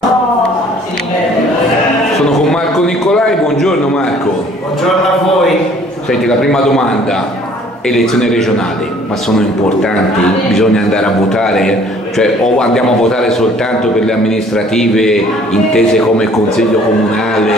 Sono con Marco Nicolai, buongiorno Marco. Buongiorno a voi. Senti, la prima domanda, elezioni regionali, ma sono importanti, bisogna andare a votare, cioè o andiamo a votare soltanto per le amministrative intese come consiglio comunale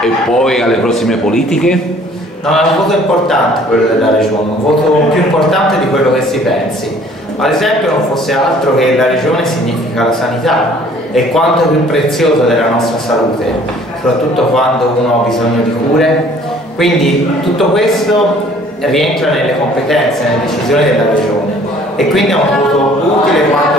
e poi alle prossime politiche? No, è un voto importante quello della regione, un voto più importante di quello che si pensi. Ad esempio non fosse altro che la regione significa la sanità e quanto più preziosa della nostra salute, soprattutto quando uno ha bisogno di cure. Quindi tutto questo rientra nelle competenze, nelle decisioni della regione e quindi è un voto utile quanto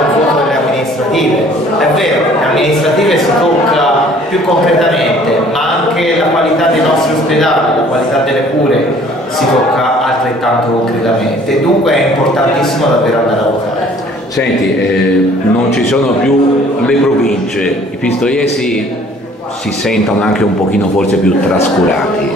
il voto delle amministrative. È vero, le amministrative si tocca più concretamente, ma anche la qualità dei nostri ospedali, la qualità delle cure si tocca altrettanto concretamente. Dunque è importantissimo davvero andare a votare. Senti, eh, non ci sono più le province, i pistoiesi si sentono anche un pochino forse più trascurati,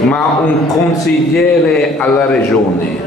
ma un consigliere alla regione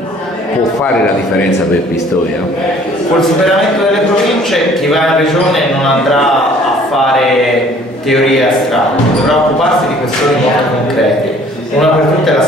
può fare la differenza per Pistoia? Col superamento delle province chi va in regione non andrà a fare teorie astratte, dovrà occuparsi di questioni molto concrete. Una per tutte è la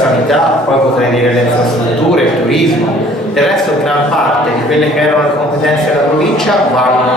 dire le infrastrutture, il turismo. Del resto gran parte di quelle che erano le competenze della provincia vanno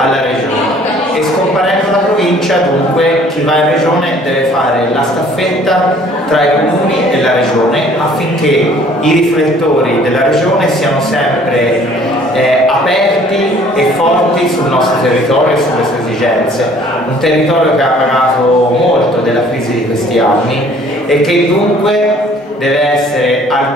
alla regione. E scomparendo la provincia, dunque, chi va in regione deve fare la staffetta tra i comuni e la regione affinché i riflettori della regione siano sempre eh, aperti e forti sul nostro territorio e sulle sue esigenze. Un territorio che ha pagato molto della crisi di questi anni e che dunque deve essere al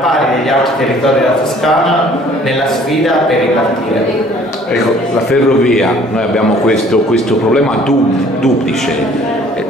pari degli altri territori della Toscana nella sfida per ripartire. Ecco, la ferrovia, noi abbiamo questo, questo problema du, duplice,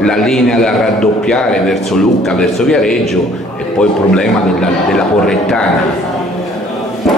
la linea da raddoppiare verso Lucca, verso Viareggio e poi il problema della, della Porrettana.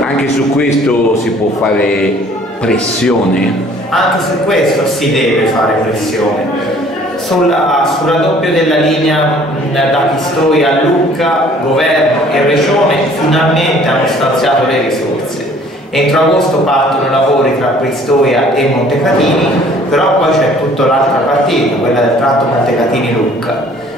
Anche su questo si può fare pressione? Anche su questo si deve fare pressione sulla, sul raddoppio della linea da Pistoia a Lucca, governo e regione finalmente hanno stanziato le risorse. Entro agosto partono lavori tra Pistoia e Montecatini, però poi c'è tutta l'altra partita, quella del tratto Montecatini-Lucca.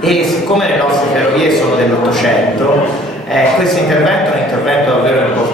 E siccome le nostre ferrovie sono dell'Ottocento, eh, questo intervento è un intervento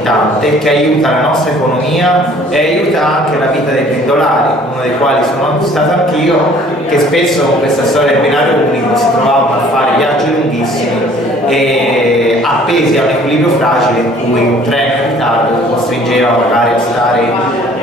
importante che aiuta la nostra economia e aiuta anche la vita dei pendolari, uno dei quali sono stato anch'io, che spesso con questa storia del binario unico si trovavano a fare viaggi lunghissimi e appesi a un equilibrio fragile in cui un treno in ritardo costringeva magari a stare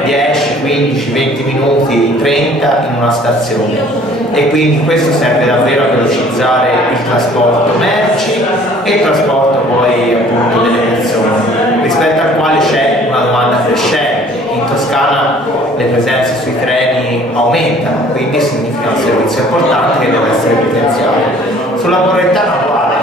10, 15, 20 minuti, 30 in una stazione. E quindi questo serve davvero a velocizzare il trasporto merci e il trasporto poi appunto delle persone rispetto al quale c'è una domanda crescente in Toscana le presenze sui treni aumentano quindi significa un servizio importante che deve essere potenziato sulla Porrettana uguale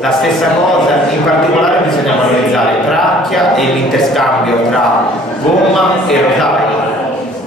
la stessa cosa, in particolare bisogna valorizzare tracchia e l'interscambio tra gomma e rotaio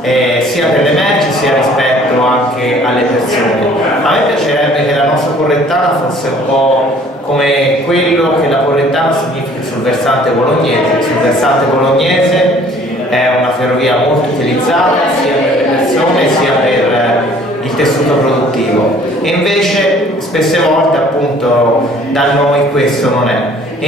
eh, sia per le merci sia rispetto anche alle persone. A me piacerebbe che la nostra Porrettana fosse un po' come quello che la Porrettana significa sul versante bolognese. Sul versante bolognese è una ferrovia molto utilizzata sia per le persone sia per eh, il tessuto produttivo e invece spesse volte appunto da noi questo non è e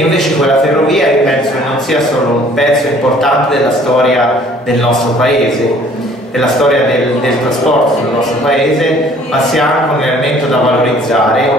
invece quella ferrovia io penso che non sia solo un pezzo importante della storia del nostro paese della storia del, del trasporto nel nostro paese, ma sia anche un elemento da valorizzare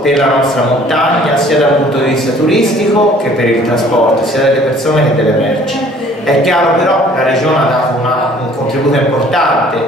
per la nostra montagna, sia dal punto di vista turistico che per il trasporto, sia delle persone che delle merci. È chiaro però che la Regione ha dato una, un contributo importante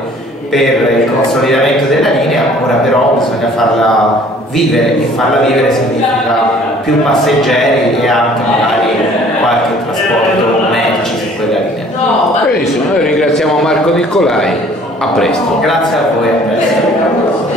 per il consolidamento della linea, ora però bisogna farla vivere e farla vivere significa più passeggeri e anche magari qualche trasporto merci su quella linea. Benissimo, noi ringraziamo Marco Nicolai, a presto. Grazie a voi, a presto.